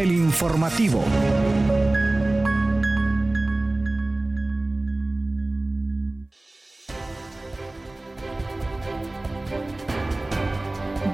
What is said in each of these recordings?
el informativo.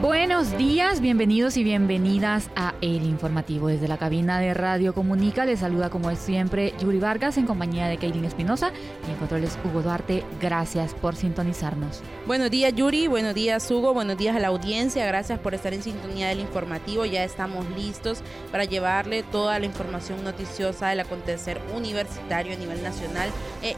Buenos días, bienvenidos y bienvenidas a El Informativo. Desde la cabina de Radio Comunica les saluda como es siempre Yuri Vargas en compañía de Kaylin Espinosa y en controles Hugo Duarte. Gracias por sintonizarnos. Buenos días Yuri, buenos días Hugo, buenos días a la audiencia. Gracias por estar en sintonía del informativo. Ya estamos listos para llevarle toda la información noticiosa del acontecer universitario a nivel nacional e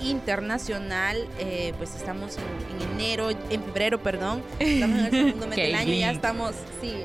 internacional. Eh, pues estamos en, enero, en febrero, perdón. Estamos en el segundo mes del año. Ya estamos, sí,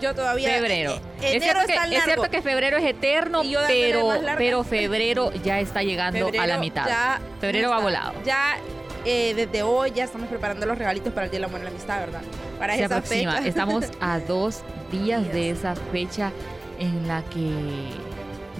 yo todavía. Febrero. Eh, es, cierto que, es, cierto que, febrero es eterno, pero, pero febrero ya está llegando a la mitad. febrero va volado. Ya eh, desde hoy ya estamos preparando los regalitos para el Día del Amor y la Amistad, ¿verdad? Para esa fecha. Estamos a dos días de esa fecha en la que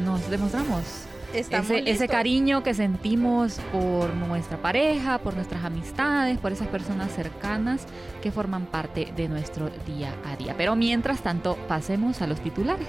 nos demostramos ese, cariño que sentimos por nuestra pareja, por nuestras amistades, por esas personas cercanas que forman parte de nuestro día a día. Pero mientras tanto, pasemos a los titulares.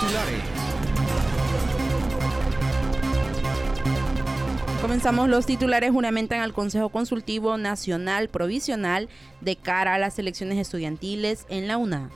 Titulares. Comenzamos los titulares juramentan al Consejo Consultivo Nacional Provisional de cara a las elecciones estudiantiles en la UNA.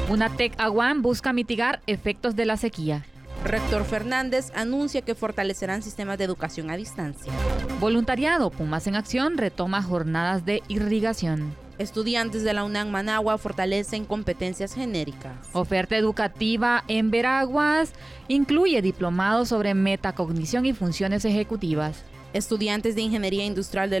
UNATEC Aguán busca mitigar efectos de la sequía. Rector Fernández anuncia que fortalecerán sistemas de educación a distancia. Voluntariado Pumas en Acción retoma jornadas de irrigación. Estudiantes de la UNAM Managua fortalecen competencias genéricas. Oferta educativa en Veraguas incluye diplomados sobre metacognición y funciones ejecutivas. Estudiantes de Ingeniería Industrial de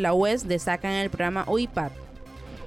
la UES destacan el programa UIPAP.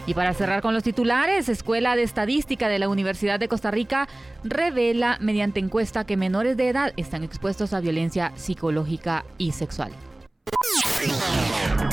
Y para cerrar con los titulares, Escuela de Estadística de la Universidad de Costa Rica revela mediante encuesta que menores de edad están expuestos a violencia psicológica y sexual.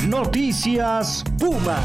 Noticias Puma.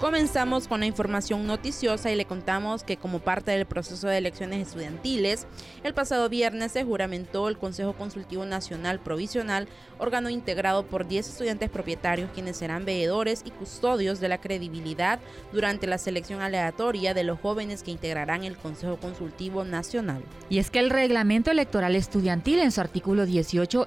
Comenzamos con la información noticiosa y le contamos que como parte del proceso de elecciones estudiantiles, el pasado viernes se juramentó el Consejo Consultivo Nacional Provisional, órgano integrado por 10 estudiantes propietarios quienes serán veedores y custodios de la credibilidad durante la selección aleatoria de los jóvenes que integrarán el Consejo Consultivo Nacional. Y es que el reglamento electoral estudiantil en su artículo 18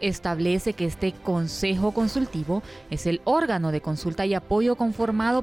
establece que este Consejo Consultivo es el órgano de consulta y apoyo conformado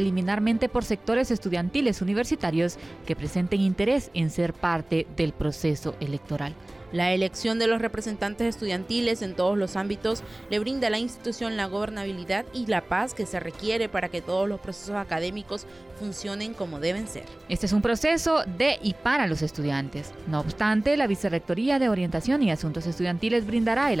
por sectores estudiantiles universitarios que presenten interés en ser parte del proceso electoral. La elección de los representantes estudiantiles en todos los ámbitos le brinda a la institución la gobernabilidad y la paz que se requiere para que todos los procesos académicos funcionen como deben ser. Este es un proceso de y para los estudiantes. No obstante, la Vicerrectoría de Orientación y Asuntos Estudiantiles brindará el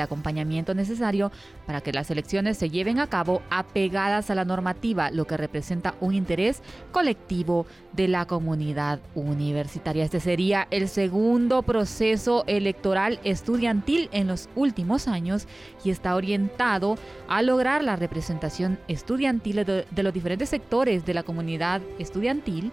acompañamiento necesario para que las elecciones se lleven a cabo apegadas a la normativa, lo que representa un interés colectivo de la comunidad universitaria. Este sería el segundo proceso electoral estudiantil en los últimos años y está orientado a lograr la representación estudiantil de, de los diferentes sectores de la comunidad estudiantil,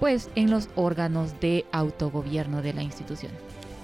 pues en los órganos de autogobierno de la institución.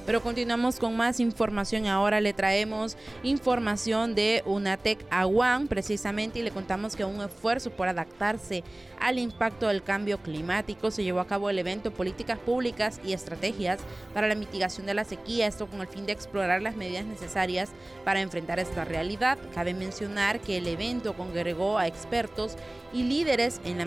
Pero continuamos con más información. Ahora le traemos información de UNATEC Aguán, precisamente, y le contamos que un esfuerzo por adaptarse al impacto del cambio climático se llevó a cabo el evento Políticas Públicas y Estrategias para la Mitigación de la Sequía. Esto con el fin de explorar las medidas necesarias para enfrentar esta realidad. Cabe mencionar que el evento congregó a expertos y líderes en la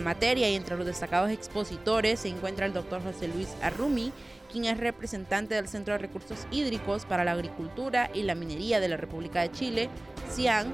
materia y entre los destacados expositores se encuentra el doctor José Luis Arrumi quien es representante del Centro de Recursos Hídricos para la Agricultura y la Minería de la República de Chile, CIAN,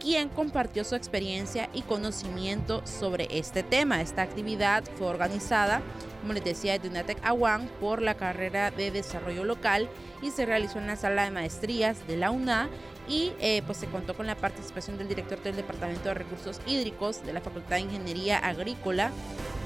quien compartió su experiencia y conocimiento sobre este tema. Esta actividad fue organizada, como les decía, de UNATEC Aguán por la carrera de Desarrollo Local y se realizó en la sala de maestrías de la UNA y eh, pues se contó con la participación del director del Departamento de Recursos Hídricos de la Facultad de Ingeniería Agrícola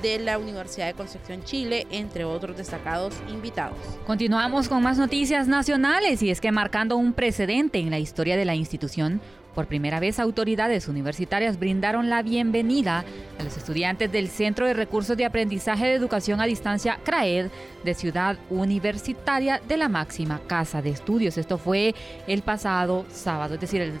de la Universidad de Concepción Chile, entre otros destacados invitados. Continuamos con más noticias nacionales y es que marcando un precedente en la historia de la institución, por primera vez, autoridades universitarias brindaron la bienvenida a los estudiantes del Centro de Recursos de Aprendizaje de Educación a Distancia CRAED de Ciudad Universitaria de la Máxima Casa de Estudios. Esto fue el pasado sábado, es decir, el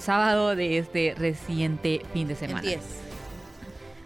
sábado de este reciente fin de semana.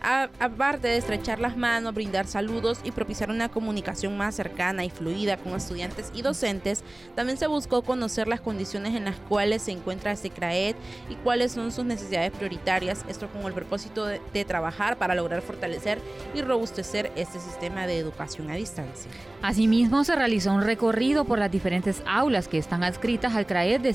Aparte de estrechar las manos, brindar saludos y propiciar una comunicación más cercana y fluida con estudiantes y docentes, también se buscó conocer las condiciones en las cuales se encuentra este CRAED y cuáles son sus necesidades prioritarias, esto con el propósito de, trabajar para lograr fortalecer y robustecer este sistema de educación a distancia. Asimismo, se realizó un recorrido por las diferentes aulas que están adscritas al CRAED de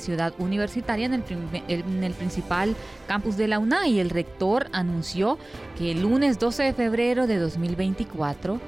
Ciudad Universitaria en el, en el principal campus de la UNA y el rector anunció que el lunes 12 de febrero de 2024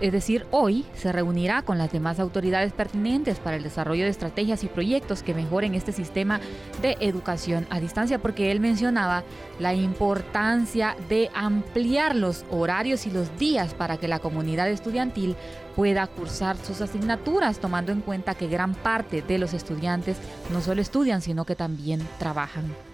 es decir, hoy se reunirá con las demás autoridades pertinentes para el desarrollo de estrategias y proyectos que mejoren este sistema de educación a distancia, porque él mencionaba la importancia de ampliar los horarios y los días para que la comunidad estudiantil pueda cursar sus asignaturas, tomando en cuenta que gran parte de los estudiantes no solo estudian, sino que también trabajan.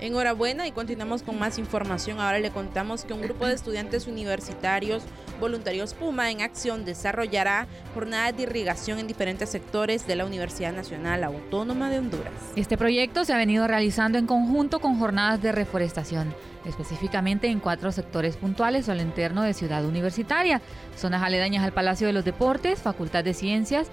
Enhorabuena y continuamos con más información. Ahora le contamos que un grupo de estudiantes universitarios voluntarios Puma en acción desarrollará jornadas de irrigación en diferentes sectores de la Universidad Nacional Autónoma de Honduras. Este proyecto se ha venido realizando en conjunto con jornadas de reforestación específicamente en cuatro sectores puntuales al interno de Ciudad Universitaria, zonas aledañas al Palacio de los Deportes, Facultad de Ciencias,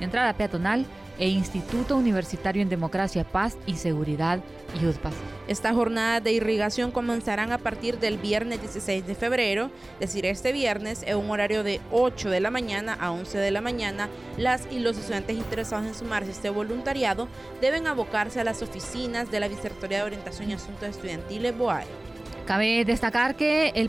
entrada peatonal e Instituto Universitario en Democracia, Paz y Seguridad, UDPAS. Esta jornada de irrigación comenzarán a partir del viernes 16 de febrero, es decir, este viernes, en un horario de 8 de la mañana a 11 de la mañana. Las y los estudiantes interesados en sumarse a este voluntariado deben abocarse a las oficinas de la Vicerrectoría de Orientación y Asuntos Estudiantiles BOAE. Cabe destacar que el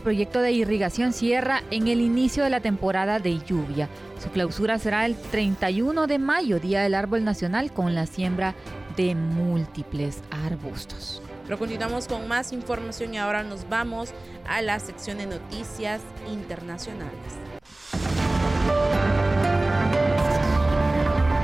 proyecto de irrigación cierra en el inicio de la temporada de lluvia. Su clausura será el 31 de mayo, Día del Árbol Nacional, con la siembra de múltiples arbustos. Pero continuamos con más información y ahora nos vamos a la sección de noticias internacionales.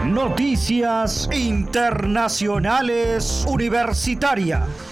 Noticias Internacionales Universitarias.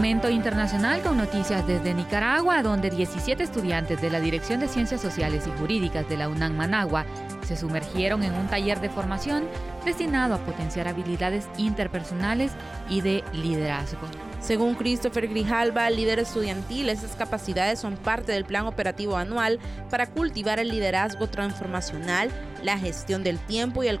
Internacional con noticias desde Nicaragua, donde 17 estudiantes de la Dirección de Ciencias Sociales y Jurídicas de la UNAM Managua se sumergieron en un taller de formación destinado a potenciar habilidades interpersonales y de liderazgo. Según Christopher Grijalba, líder estudiantil, esas capacidades son parte del plan operativo anual para cultivar el liderazgo transformacional, la gestión del tiempo y el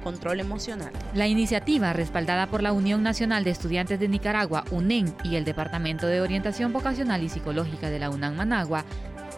control emocional. La iniciativa, respaldada por la Unión Nacional de Estudiantes de Nicaragua, UNEN, y el Departamento de Orientación Vocacional y Psicológica de la UNAM Managua,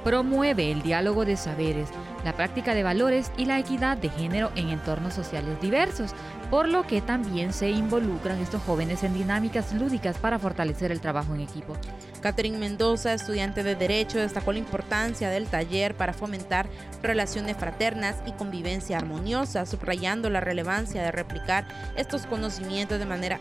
promueve el diálogo de saberes, la práctica de valores y la equidad de género en entornos sociales diversos, por lo que también se involucran estos jóvenes en dinámicas lúdicas para fortalecer el trabajo en equipo. Catherine Mendoza, estudiante de Derecho, destacó la importancia del taller para fomentar relaciones fraternas y convivencia armoniosa, subrayando la relevancia de replicar estos conocimientos de manera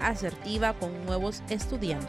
asertiva con nuevos estudiantes.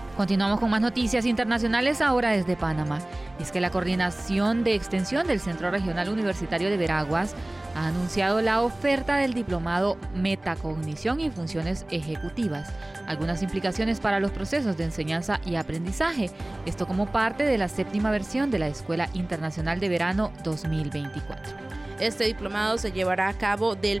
Continuamos con más noticias internacionales ahora desde Panamá. Es que la Coordinación de Extensión del Centro Regional Universitario de Veraguas ha anunciado la oferta del diplomado Metacognición y Funciones Ejecutivas, algunas implicaciones para los procesos de enseñanza y aprendizaje, esto como parte de la séptima versión de la Escuela Internacional de Verano 2024. Este diplomado se llevará a cabo del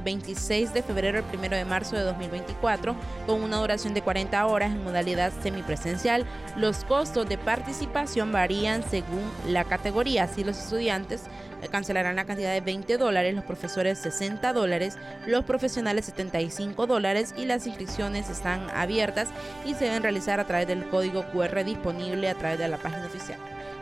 26 de febrero al 1 de marzo de 2024 con una duración de 40 horas en modalidad semipresencial. Los costos de participación varían según la categoría. Así los estudiantes cancelarán la cantidad de 20 dólares, los profesores 60 dólares, los profesionales 75 dólares y las inscripciones están abiertas y se deben realizar a través del código QR disponible a través de la página oficial.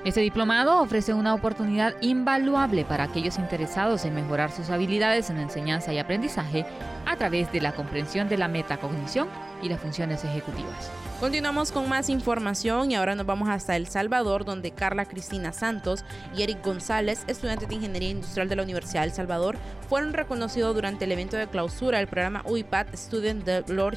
Este diplomado ofrece una oportunidad invaluable para aquellos interesados en mejorar sus habilidades en enseñanza y aprendizaje a través de la comprensión de la metacognición y las funciones ejecutivas. Continuamos con más información y ahora nos vamos hasta El Salvador, donde Carla Cristina Santos y Eric González, estudiantes de Ingeniería Industrial de la Universidad de Salvador, fueron reconocidos durante el evento de clausura del programa UIPAD Student Lord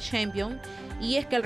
Champion. Y es que el,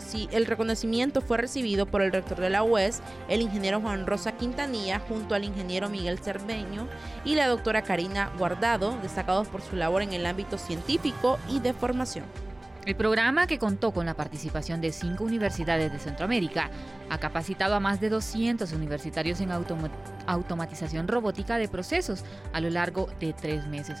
el reconocimiento fue recibido por el rector de la UES, el ingeniero Juan Rosa Quintanilla, junto al ingeniero Miguel Cerveño y la doctora Karina Guardado, destacados por su labor en el ámbito científico y de formación. El programa, que contó con la participación de cinco universidades de Centroamérica, ha capacitado a más de 200 universitarios en automatización robótica de procesos a lo largo de tres meses.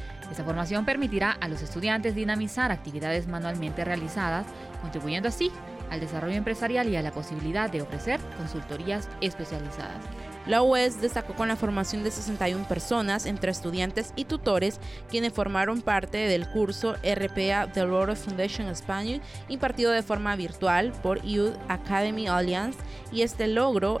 Esta formación permitirá a los estudiantes dinamizar actividades manualmente realizadas, contribuyendo así al desarrollo empresarial y a la posibilidad de ofrecer consultorías especializadas. La UES destacó con la formación de 61 personas, entre estudiantes y tutores, quienes formaron parte del curso RPA The World Foundation Español, impartido de forma virtual por Youth Academy Alliance, y este logro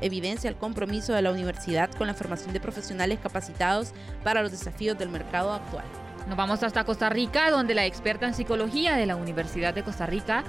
evidencia el compromiso de la universidad con la formación de profesionales capacitados para los desafíos del mercado actual. Nos vamos hasta Costa Rica, donde la experta en psicología de la Universidad de Costa Rica,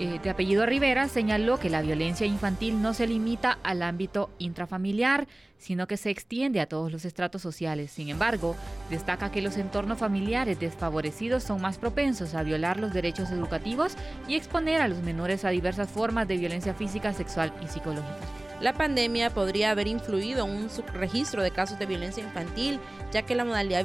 eh, de apellido Rivera señaló que la violencia infantil no se limita al ámbito intrafamiliar, sino que se extiende a todos los estratos sociales. Sin embargo, destaca que los entornos familiares desfavorecidos son más propensos a violar los derechos educativos y exponer a los menores a diversas formas de violencia física, sexual y psicológica. La pandemia podría haber influido en un subregistro de casos de violencia infantil, ya que la modalidad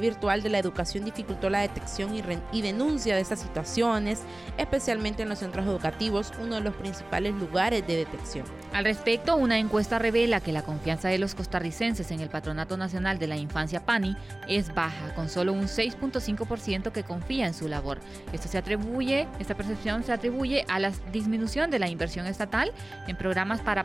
virtual de la educación dificultó la detección y, denuncia de estas situaciones, especialmente en los centros educativos, uno de los principales lugares de detección. Al respecto, una encuesta revela que la confianza de los costarricenses en el Patronato Nacional de la Infancia PANI es baja, con solo un 6.5% que confía en su labor. Esto se atribuye, esta percepción se atribuye a la disminución de la inversión estatal en programas para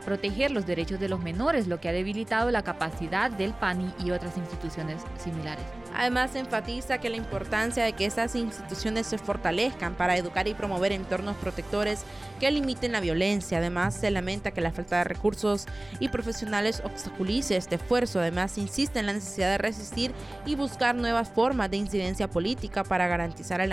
proteger los derechos derechos de los menores, lo que ha debilitado la capacidad del PANI y otras instituciones similares. Además, enfatiza que la importancia de que estas instituciones se fortalezcan para educar y promover entornos protectores que limiten la violencia. Además, se lamenta que la falta de recursos y profesionales obstaculice este esfuerzo. Además, insiste en la necesidad de resistir y buscar nuevas formas de incidencia política para garantizar el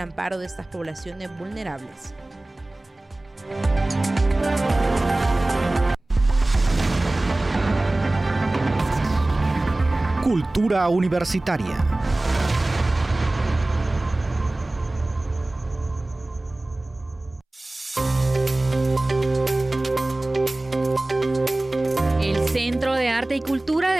amparo de estas poblaciones vulnerables. Cultura Universitaria.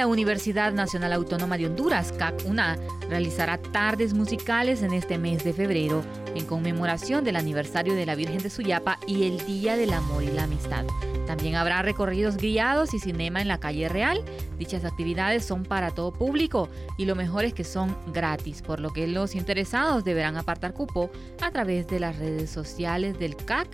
La Universidad Nacional Autónoma de Honduras, CAC-UNA, realizará tardes musicales en este mes de febrero en conmemoración del aniversario de la Virgen de Suyapa y el Día del Amor y la Amistad. También habrá recorridos guiados y cinema en la calle real. Dichas actividades son para todo público y lo mejor es que son gratis, por lo que los interesados deberán apartar cupo a través de las redes sociales del CAC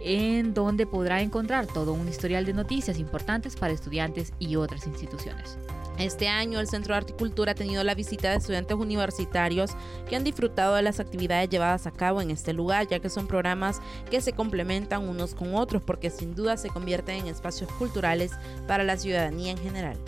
en donde podrá encontrar todo un historial de noticias importantes para estudiantes y otras instituciones. Este año el Centro de Arte y Cultura ha tenido la visita de estudiantes universitarios que han disfrutado de las actividades llevadas a cabo en este lugar, ya que son programas que se complementan unos con otros porque sin duda se convierten en espacios culturales para la ciudadanía en general.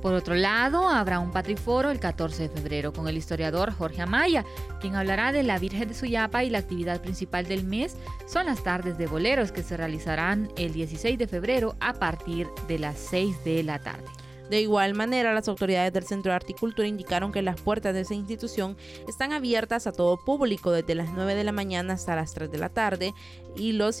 Por otro lado, habrá un patriforo el 14 de febrero con el historiador Jorge Amaya, quien hablará de la Virgen de Suyapa y la actividad principal del mes son las tardes de boleros que se realizarán el 16 de febrero a partir de las 6 de la tarde. De igual manera, las autoridades del Centro de Arte y Cultura indicaron que las puertas de esa institución están abiertas a todo público desde las 9 de la mañana hasta las 3 de la tarde y los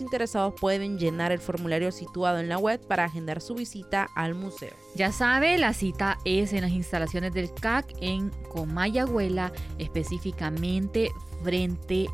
interesados pueden llenar el formulario situado en la web para agendar su visita al museo. Ya sabe, la cita es en las instalaciones del CAC en Comayagüela, específicamente frente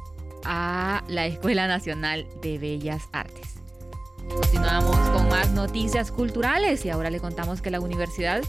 a la Escuela Nacional de Bellas Artes. Noticias culturales y ahora le contamos que la Universidad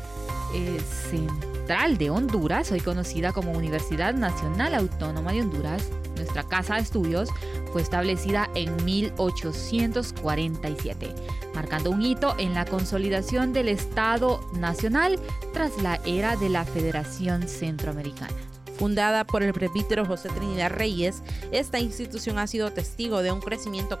eh, Central de Honduras, hoy conocida como Universidad Nacional Autónoma de Honduras, nuestra casa de estudios, fue establecida en 1847, marcando un hito en la consolidación del Estado Nacional tras la era de la Federación Centroamericana. Fundada por el presbítero José Trinidad Reyes, esta institución ha sido testigo de un crecimiento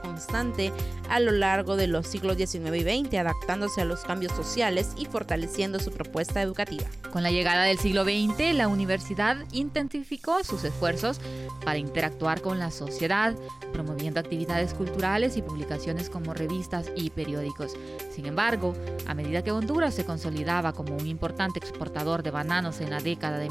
constante a lo largo de los siglos XIX y XX, adaptándose a los cambios sociales y fortaleciendo su propuesta educativa. Con la llegada del siglo XX, la universidad intensificó sus esfuerzos para interactuar con la sociedad, promoviendo actividades culturales y publicaciones como revistas y periódicos. Sin embargo, a medida que Honduras se consolidaba como un importante exportador de bananos en la década de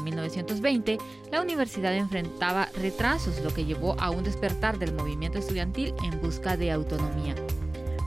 1920, la universidad enfrentaba retrasos, lo que llevó a un despertar del movimiento estudiantil en busca de autonomía.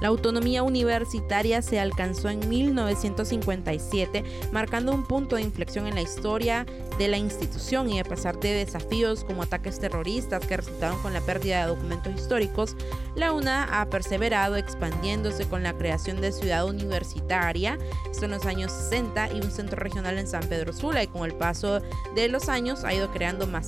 La autonomía universitaria se alcanzó en 1957, marcando un punto de inflexión en la historia de la institución y a pesar de desafíos como ataques terroristas que resultaron con la pérdida de documentos históricos, la UNA ha perseverado expandiéndose con la creación de Ciudad Universitaria, esto en los años 60, y un centro regional en San Pedro Sula y con el paso de los años ha ido creando más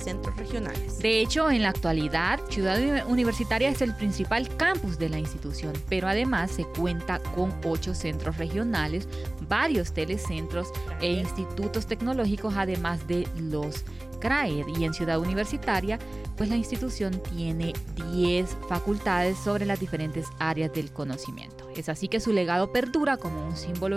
centros regionales. De hecho, en la actualidad, Ciudad Universitaria es el principal campus de la institución, pero además se cuenta con ocho centros regionales, varios telecentros e institutos tecnológicos, además de los CRAED. Y en Ciudad Universitaria, pues la institución tiene 10 facultades sobre las diferentes áreas del conocimiento. Es así que su legado perdura como un símbolo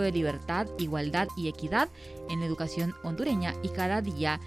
de libertad, igualdad y equidad en la educación hondureña y cada día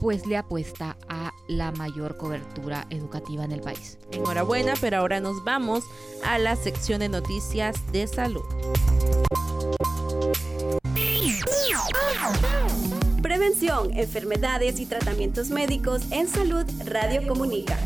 pues le apuesta a la mayor cobertura educativa en el país. Enhorabuena, pero ahora nos vamos a la sección de noticias de salud. Prevención, enfermedades y tratamientos médicos en salud Radio Comunica.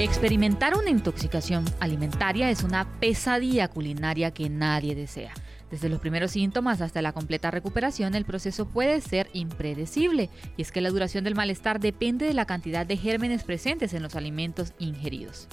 Experimentar una intoxicación alimentaria es una pesadilla culinaria que nadie desea. Desde los primeros síntomas hasta la completa recuperación, el proceso puede ser impredecible, y es que la duración del malestar depende de la cantidad de gérmenes presentes en los alimentos ingeridos.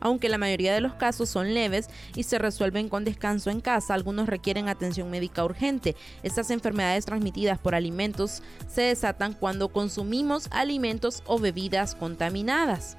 Aunque la mayoría de los casos son leves y se resuelven con descanso en casa, algunos requieren atención médica urgente. Estas enfermedades transmitidas por alimentos se desatan cuando consumimos alimentos o bebidas contaminadas.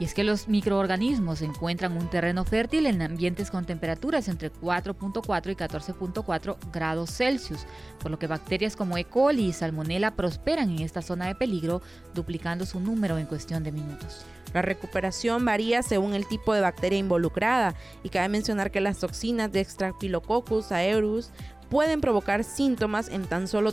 Y es que los microorganismos encuentran un terreno fértil en ambientes con temperaturas entre 4.4 y 14.4 grados Celsius, por lo que bacterias como E. coli y Salmonella prosperan en esta zona de peligro, duplicando su número en cuestión de minutos. La recuperación varía según el tipo de bacteria involucrada y cabe mencionar que las toxinas de Streptococcus aureus pueden provocar síntomas en tan solo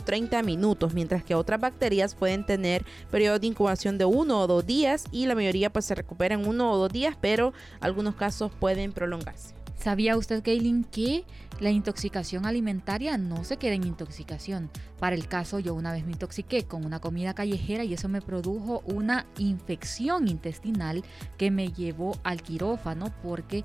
30 minutos, mientras que otras bacterias pueden tener periodos de incubación de uno o dos días y la mayoría pues se recupera en uno o dos días, pero algunos casos pueden prolongarse. ¿Sabía usted, Kaylin, que la intoxicación alimentaria no se queda en intoxicación? Para el caso, yo una vez me intoxiqué con una comida callejera y eso me produjo una infección intestinal que me llevó al quirófano porque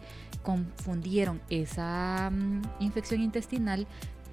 confundieron esa mm, infección intestinal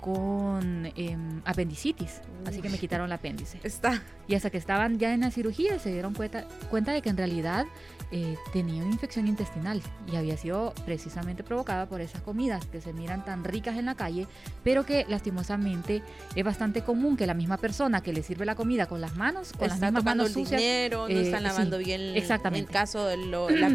con em, apendicitis, así que me quitaron el apéndice. Está. Y hasta que estaban ya en la cirugía se dieron cuenta, cuenta de que en realidad eh, tenía una infección intestinal y había sido precisamente provocada por esas comidas que se miran tan ricas en la calle, pero que lastimosamente es bastante común que la misma persona que le sirve la comida con las manos, con las mismas manos sucias, dinero, no están eh, lavando bien exactamente. el caso de las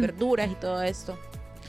verduras y todo esto.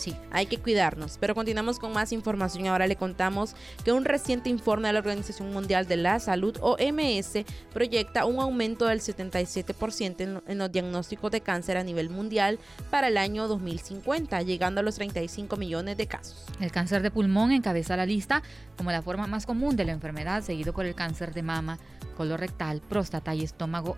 Sí, hay que cuidarnos. Pero continuamos con más información. Ahora le contamos que un reciente informe de la Organización Mundial de la Salud, OMS, proyecta un aumento del 77% en los diagnósticos de cáncer a nivel mundial para el año 2050, llegando a los 35 millones de casos. El cáncer de pulmón encabeza la lista como la forma más común de la enfermedad, seguido por el cáncer de mama, colorectal, próstata y estómago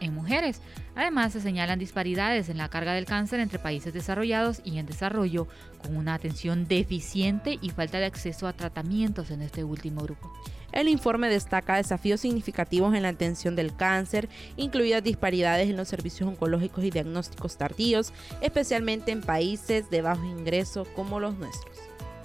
en mujeres. Además, se señalan disparidades en la carga del cáncer entre países desarrollados y en desarrollo, con una atención deficiente y falta de acceso a tratamientos en este último grupo. El informe destaca desafíos significativos en la atención del cáncer, incluidas disparidades en los servicios oncológicos y diagnósticos tardíos, especialmente en países de bajo ingreso como los nuestros.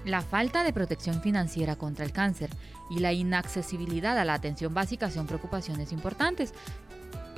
La falta de protección financiera contra el cáncer y la inaccesibilidad a la atención básica son preocupaciones importantes.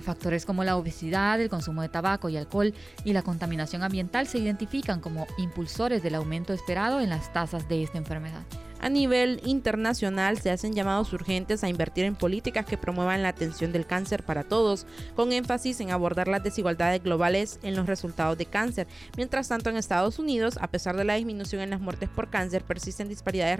Factores como la obesidad, el consumo de tabaco y alcohol y la contaminación ambiental se identifican como impulsores del aumento esperado en las tasas de esta enfermedad. A nivel internacional se hacen llamados urgentes a invertir en políticas que promuevan la atención del cáncer para todos, con énfasis en abordar las desigualdades globales en los resultados de cáncer. Mientras tanto, en Estados Unidos, a pesar de la disminución en las muertes por cáncer, persisten disparidades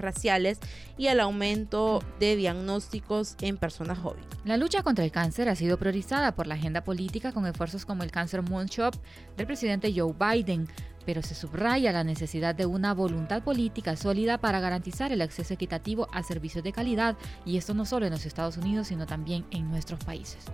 raciales y el aumento de diagnósticos en personas jóvenes. La lucha contra el cáncer ha sido priorizada por la agenda política con esfuerzos como el Cancer Moonshot del presidente Joe Biden pero se subraya la necesidad de una voluntad política sólida para garantizar el acceso equitativo a servicios de calidad, y esto no solo en los Estados Unidos, sino también en nuestros países.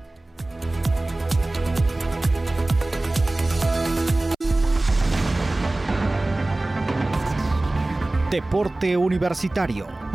Deporte Universitario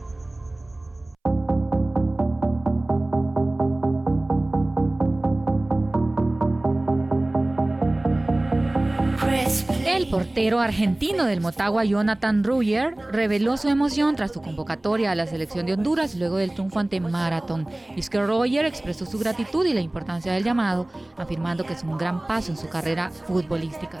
portero argentino del Motagua, Jonathan Ruyer, reveló su emoción tras su convocatoria a la selección de Honduras luego del triunfo ante Marathon. Que Ruyer expresó su gratitud y la importancia del llamado, afirmando que es un gran paso en su carrera futbolística.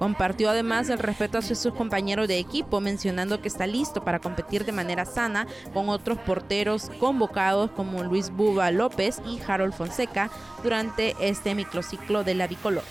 Compartió además el respeto hacia sus compañeros de equipo, mencionando que está listo para competir de manera sana con otros porteros convocados como Luis Buba López y Harold Fonseca durante este microciclo de la bicolor.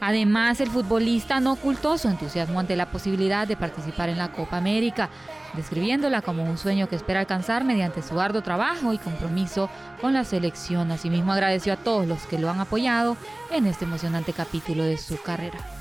Además, el futbolista no ocultó su entusiasmo ante la posibilidad de participar en la Copa América, describiéndola como un sueño que espera alcanzar mediante su arduo trabajo y compromiso con la selección. Asimismo, agradeció a todos los que lo han apoyado en este emocionante capítulo de su carrera.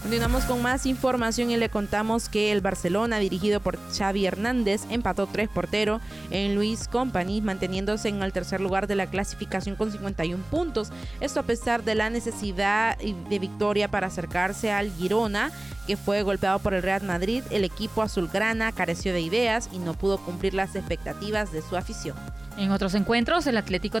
Continuamos con más información y le contamos que el Barcelona, dirigido por Xavi Hernández, empató 3 portero en Luis Company, manteniéndose en el tercer lugar de la clasificación con 51 puntos. Esto a pesar de la necesidad de victoria para acercarse al Girona, que fue golpeado por el Real Madrid. El equipo azulgrana careció de ideas y no pudo cumplir las expectativas de su afición. En otros encuentros, el Atlético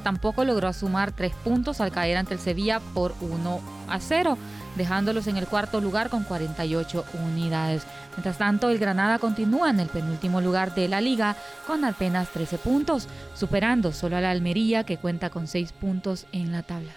tampoco logró sumar tres puntos al caer ante el Sevilla por 1 a 0 dejándolos en el cuarto lugar con 48 unidades. Mientras tanto, el Granada continúa en el penúltimo lugar de la liga con apenas 13 puntos, superando solo a la Almería que cuenta con 6 puntos en la tabla.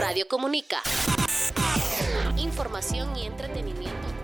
Radio Comunica. Información y entretenimiento.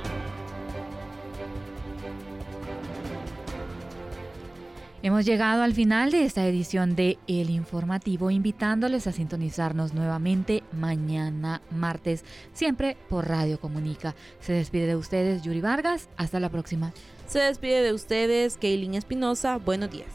Hemos llegado al final de esta edición de El Informativo, invitándoles a sintonizarnos nuevamente mañana martes, siempre por Radio Comunica. Se despide de ustedes Yuri Vargas, hasta la próxima. Se despide de ustedes Kaylin Espinosa, buenos días.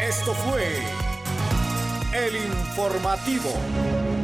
Esto fue El Informativo.